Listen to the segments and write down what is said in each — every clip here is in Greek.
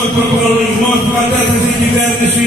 Ο προπολογισμός που κατέθεσε η κυβέρνηση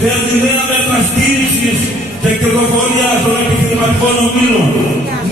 θέλει νέα μέτρα στήριξης και κερδοφορία των επιχειρηματικών ομίλων.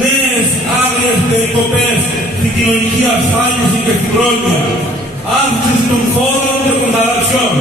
Νέες άγριες περικοπές στην κοινωνική ασφάλιση και στην πρόνοια. Αύξηση των φόρων και των ταραξιών.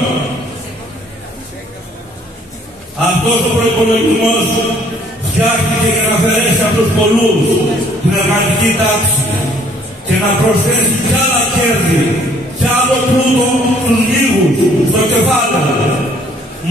Αυτός ο προπολογισμός φτιάχτηκε για να αφαιρέσει από τους πολλούς την εργατική τάξη και να προσθέσει κι άλλα κέρδη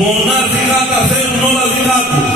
Μονάχα τα θέλουν όλα δικά τους.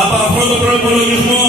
Από αυτό το προπολογισμό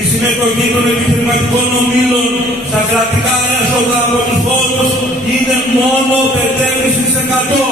η συμμετοχή των επιχειρηματικών ομίλων στα κρατικά έσοδα από τους φόρους είναι μόνο 5,5%.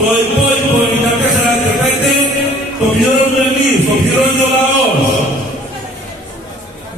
Το υπόλοιπο 94,5% το πληρώνουμε εμείς, το πληρώνει ο λαός.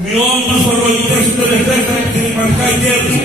Μειώνουν τους φορολογικές συντελεστές στα επιχειρηματικά κέρδη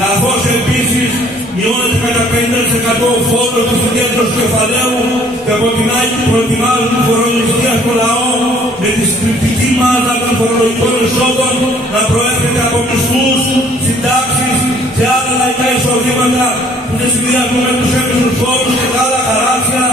καθώς επίσης μειώνεται κατά 50% ο φόρος της συγκέντρωσης του κεφαλαίου και από την άλλη προετοιμάζουν τη φορολογιστία στο λαό με τη συντριπτική μάζα των φορολογικών εισόδων να προέρχεται από μισθούς, συντάξεις και άλλα λαϊκά εισοδήματα που δεν συνδυάζουν με τους έπαιζους φόρους και τα άλλα χαράτσια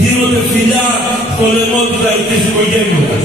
γίνονται φιλιά στο λαιμό της λαϊκής οικογένειας.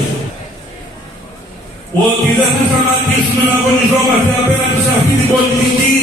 Ότι δεν θα σταματήσουμε να αγωνιζόμαστε απέναντι σε αυτή την πολιτική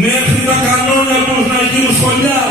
μέχρι τα κανόνια τους να γίνουν σχολιά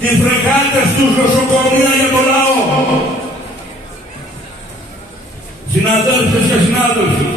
και φρεγάτες τους νοσοκομεία για το λαό. Συναδέλφες και συνάδελφοι,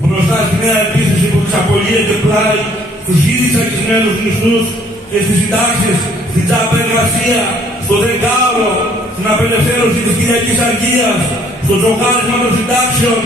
μπροστά στη νέα επίθεση που τους απολύεται πλάι στους ίδιους ακισμένους μισθούς και στις συντάξεις, στην τσάπα εργασία, στο δεκάωρο, στην απελευθέρωση της Κυριακής Αργίας, στο ζωγάρισμα των συντάξεων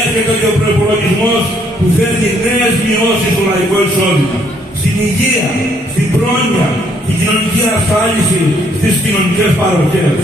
έρχεται και ο προπολογισμός που φέρνει νέες μειώσεις στο λαϊκό εισόδημα. Στην υγεία, στην πρόνοια, στην κοινωνική ασφάλιση, στις κοινωνικές παροχές.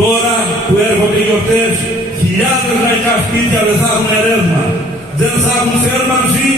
Τώρα που έρχονται οι γιορτές, χιλιάδες λαϊκά σπίτια δεν θα έχουν ρεύμα. Δεν θα έχουν θέρμανση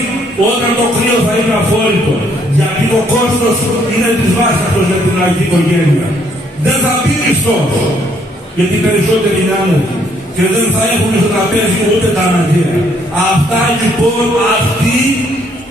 όταν το κρύο θα είναι αφόρητο. Γιατί το κόστος είναι της βάσης για την λαϊκή οικογένεια. Δεν θα πει μισθός γιατί περισσότεροι είναι άνετοι και δεν θα έχουν στο τραπέζι ούτε τα αναγκαία. Αυτά λοιπόν αυτοί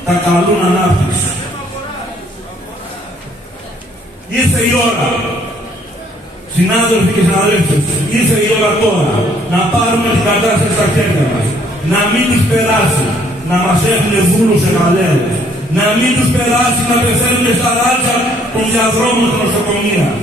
τα καλούν ανάπτυξη. Ήρθε η ώρα, συνάδελφοι και συναδέλφοι, ήρθε η ώρα τώρα να πάρουμε την κατάσταση στα χέρια μας. Να μην τους περάσει, να μας έχουν βούλους εγαλαίους. Να μην τους περάσει να πεθαίνουν στα ράτσα των διαδρόμων των νοσοκομείων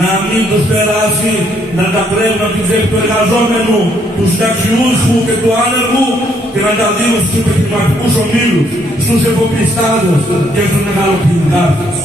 να μην τους περάσει να τα πρέπει από την τους εργαζόμενου, τους συνταξιούχου και του άνεργου και να τα δίνουν στους επιχειρηματικούς ομίλους, στους εφοπλιστάδες και στους μεγαλοπληκτάδες.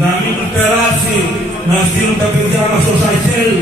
Να μην τους περάσει να στείλουν τα παιδιά μας στο Σαχέλ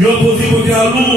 ή οπουδήποτε αλλού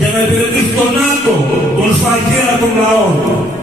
για να υπηρετήσει τον ΝΑΤΟ, τον σφαγέα των λαών.